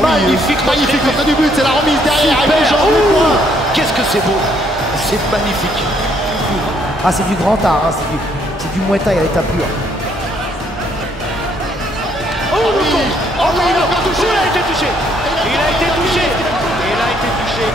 magnifique, magnifique l'entrée du but, c'est la remise derrière. Qu'est-ce que c'est beau. C'est magnifique. Ah, c'est du grand art, hein, c'est du, c'est du Muay Thai à l'état pur. Oh, contre Oh non, il a pas touché. Il a été touché. Il a été touché. Il a été touché.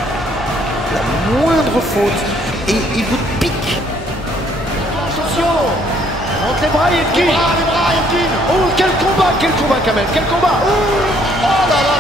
La moindre faute. Et il vous pique. Attention. Entre les bras, Yetkin Les bras, les bras. Oh, quel combat Quel combat, Kamel. Quel combat. Oh là là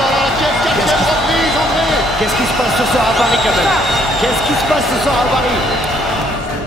Qu'est-ce qui se passe ce soir à Paris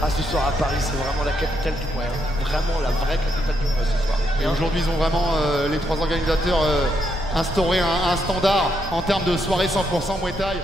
Ah, ce soir à Paris, c'est vraiment la capitale du Muay. hein. Vraiment la vraie capitale du Muay ce soir. Et aujourd'hui, ils ont vraiment, euh, les trois organisateurs, euh, instauré un, un standard en termes de soirée 100% Muay Thai.